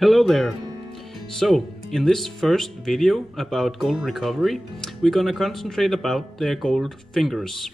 Hello there! So, in this first video about gold recovery, we're gonna concentrate about the gold fingers.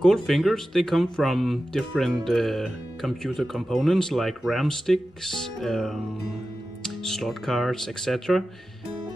Gold fingers, they come from different uh, computer components like RAM sticks, um, slot cards, etc.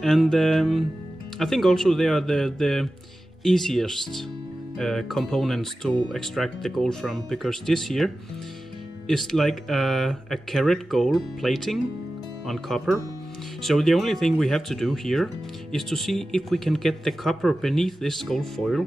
And um, I think also they are the, the easiest uh, components to extract the gold from because this here is like a, a gold plating on copper. So the only thing we have to do here is to see if we can get the copper beneath this gold foil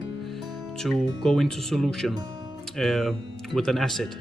to go into solution uh, with an acid.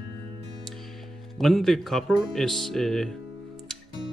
When the copper is uh,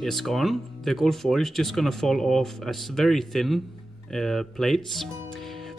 is gone, the gold foil is just gonna fall off as very thin uh, plates.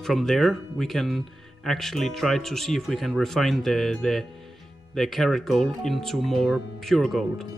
From there, we can actually try to see if we can refine the, the, the carat gold into more pure gold.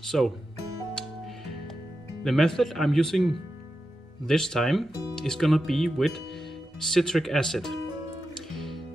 So, the method I'm using this time is gonna be with citric acid.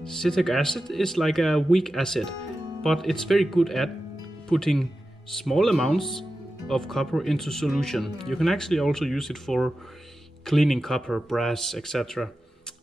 Citric acid is like a weak acid, but it's very good at putting small amounts of copper into solution. You can actually also use it for cleaning copper, brass, etc.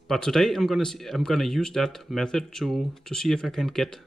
But today I'm gonna see, I'm gonna use that method to to see if I can get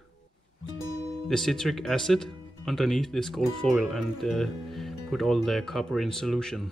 the citric acid underneath this gold foil and uh, put all the copper in solution.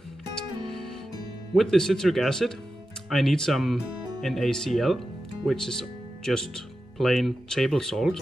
With the citric acid, I need some NaCl, which is just plain table salt,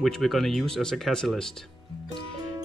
which we're gonna use as a catalyst.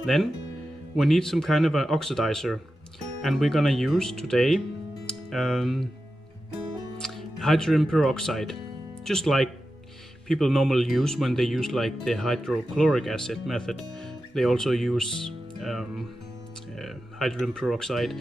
Then we need some kind of an oxidizer, and we're gonna use today um, hydrogen peroxide, just like people normally use when they use like the hydrochloric acid method. They also use um, uh, hydrogen peroxide.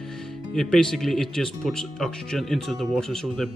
It basically it just puts oxygen into the water, so the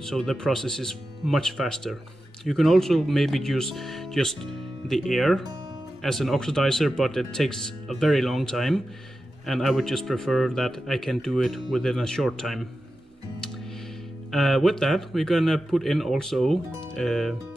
so the process is much faster. You can also maybe use just the air as an oxidizer, but it takes a very long time, and I would just prefer that I can do it within a short time. Uh, with that, we're gonna put in also uh,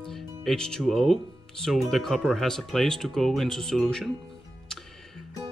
H2O, so the copper has a place to go into solution.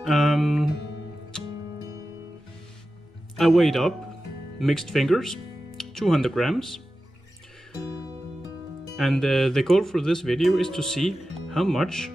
Um, I weighed up mixed fingers, 200 grams. And uh, the goal for this video is to see how much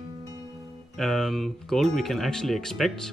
um, gold we can actually expect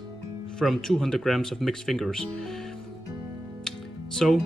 from 200 grams of mixed fingers. So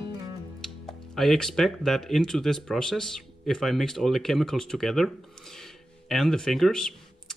I expect that into this process, if I mixed all the chemicals together and the fingers,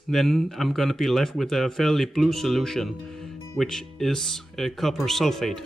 then I'm gonna be left with a fairly blue solution, which is copper sulfate.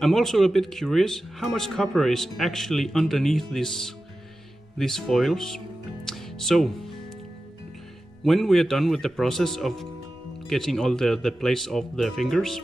I'm also a bit curious how much copper is actually underneath these, these foils. So, when we are done with the process of getting all the, the plates of the fingers,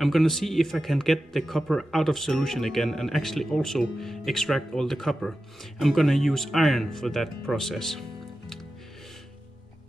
I'm gonna see if I can get the copper out of solution again and actually also extract all the copper. I'm gonna use iron for that process.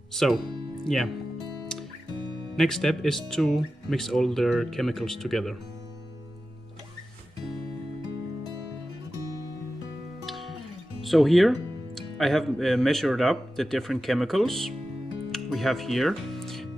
So, yeah. Next step is to mix all the chemicals together. So here I have uh, measured up the different chemicals. We have here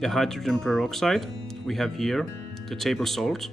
the hydrogen peroxide, we have here the table salt,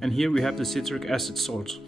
and here we have the citric acid salt.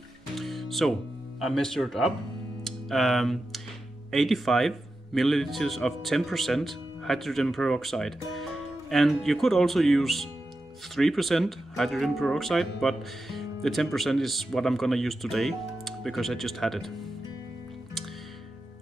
So I measured up um, 85 milliliters of 10% hydrogen peroxide. And you could also use 3% hydrogen peroxide, but the 10% is what I'm gonna use today because I just had it.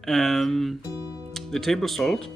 Um, the table salt,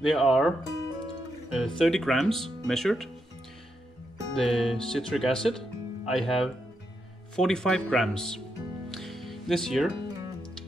there are uh, 30 grams measured. The citric acid, I have 45 grams. This here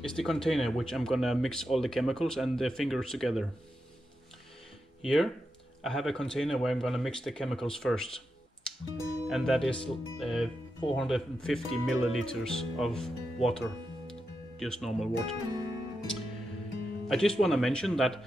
is the container which I'm gonna mix all the chemicals and the fingers together. Here I have a container where I'm gonna mix the chemicals first. And that is uh, 450 milliliters of water, just normal water. I just want to mention that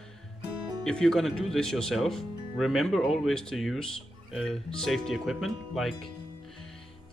if you're gonna do this yourself, remember always to use uh, safety equipment like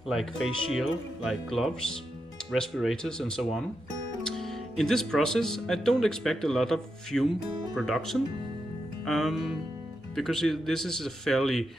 like face shield, like gloves, respirators, and so on. In this process, I don't expect a lot of fume production um, because this is a fairly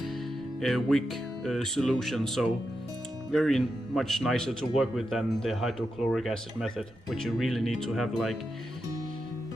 a weak uh, solution. So very much nicer to work with than the hydrochloric acid method, which you really need to have like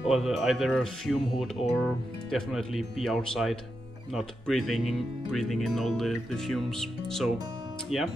either, either a fume hood or definitely be outside, not breathing in, breathing in all the, the fumes. So yeah.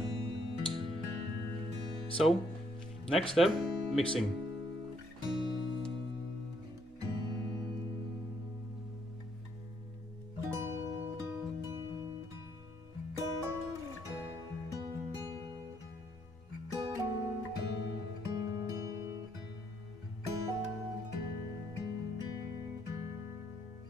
So next step, mixing.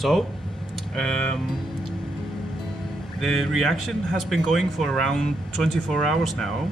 So, um, the reaction has been going for around 24 hours now.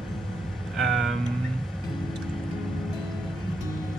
Um,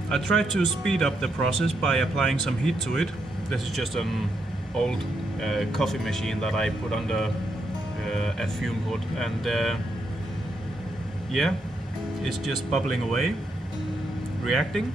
I tried to speed up the process by applying some heat to it. This is just an old uh, coffee machine that I put under uh, a fume hood and uh, yeah, it's just bubbling away, reacting.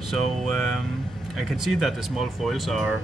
So um, I can see that the small foils are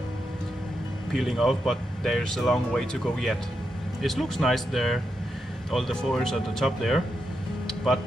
peeling off, but there's a long way to go yet. It looks nice there, all the foils at the top there, but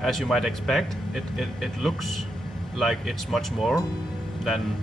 as you might expect, it, it, it looks like it's much more than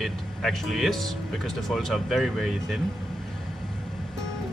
it actually is, because the foils are very, very thin.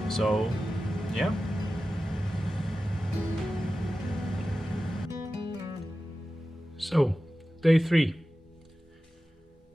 So, yeah. So, Day three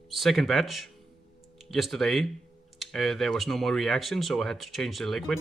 second batch. Yesterday uh, there was no more reaction, so I had to change the liquid.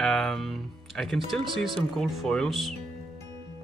Um, I can still see some gold foils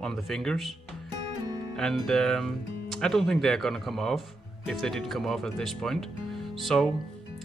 on the fingers, and um, I don't think they're gonna come off if they didn't come off at this point. So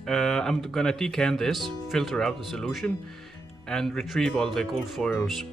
uh, I'm gonna decant this, filter out the solution, and retrieve all the gold foils.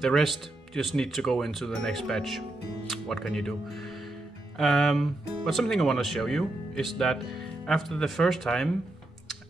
The rest just need to go into the next batch what can you do? Um, but something I want to show you is that after the first time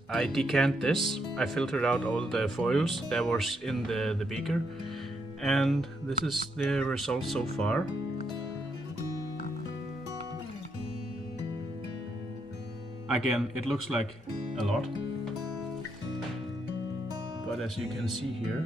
I decant this, I filtered out all the foils that was in the, the beaker and this is the result so far. Again, it looks like a lot, but as you can see here,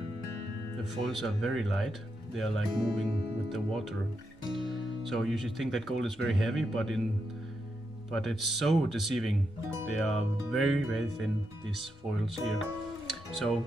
the foils are very light. They are like moving with the water. So you should think that gold is very heavy, but in but it's so deceiving. They are very very thin these foils here. So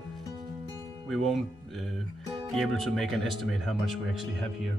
we won't uh, be able to make an estimate how much we actually have here.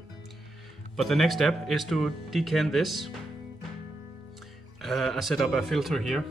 But the next step is to decant this. Uh, I set up a filter here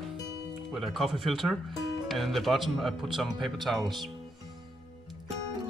with a coffee filter and in the bottom I put some paper towels.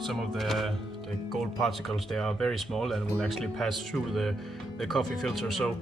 Some of the, the gold particles, they are very small and will actually pass through the, the coffee filter so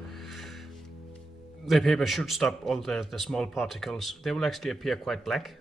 the paper should stop all the, the small particles. They will actually appear quite black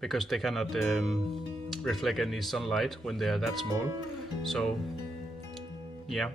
because they cannot um, reflect any sunlight when they are that small. So yeah,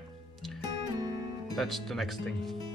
that's the next thing.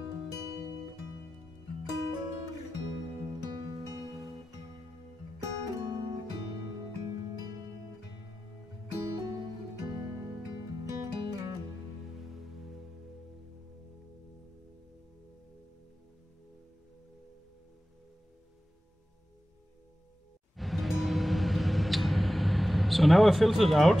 So now I filtered out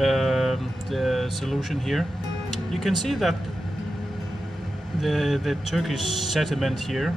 um, the solution here. You can see that the, the Turkish sediment here,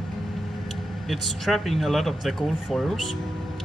it's trapping a lot of the gold foils.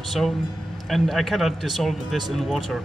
So, and I cannot dissolve this in water.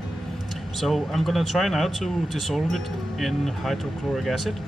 So I'm gonna try now to dissolve it in hydrochloric acid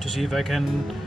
to see if I can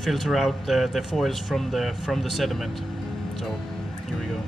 filter out the, the foils from the from the sediment. So here we go.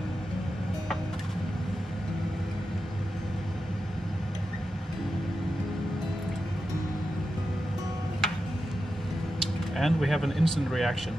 And we have an instant reaction.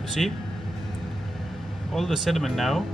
You see? All the sediment now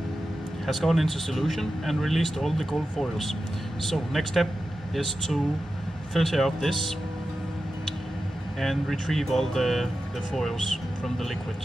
has gone into solution and released all the gold foils. So next step is to filter out this and retrieve all the, the foils from the liquid.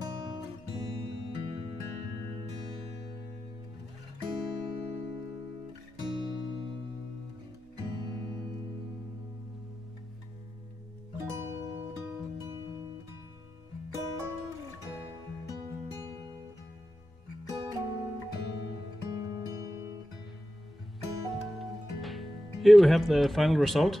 Here we have the final result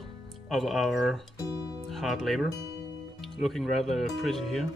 of our hard labor, looking rather pretty here.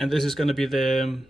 And this is going to be the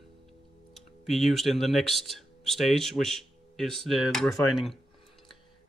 be used in the next stage, which is the refining.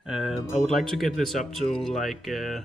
Um, I would like to get this up to like uh,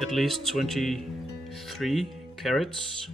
at least 23 carats.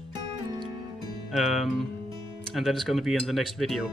Um, and that is going to be in the next video.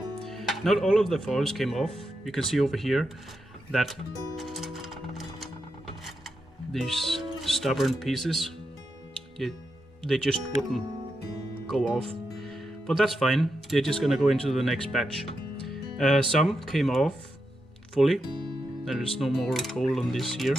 Not all of the foils came off. You can see over here that these stubborn pieces, they, they just wouldn't go off. But that's fine, they're just gonna go into the next batch. Uh, some came off fully, there is no more gold on this here.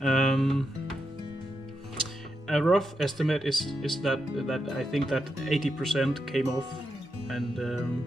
Um, a rough estimate is is that that I think that 80% came off, and um,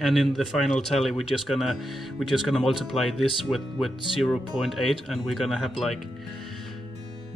and in the final tally we're just gonna we're just gonna multiply this with with 0.8, and we're gonna have like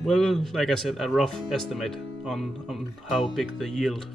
well, like I said, a rough estimate on on how big the yield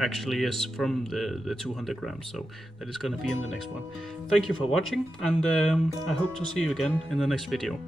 actually is from the, the 200 grams. So that is going to be in the next one. Thank you for watching and um, I hope to see you again in the next video.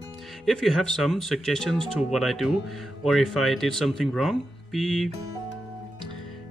If you have some suggestions to what I do or if I did something wrong, be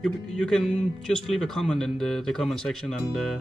you, you can just leave a comment in the, the comment section and uh,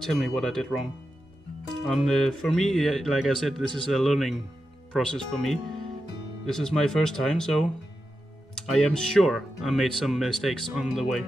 tell me what I did wrong. Um, uh, for me, like I said, this is a learning process for me. This is my first time, so I am sure I made some mistakes on the way.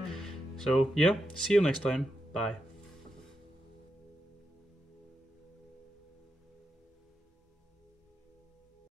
So yeah, see you next time. Bye.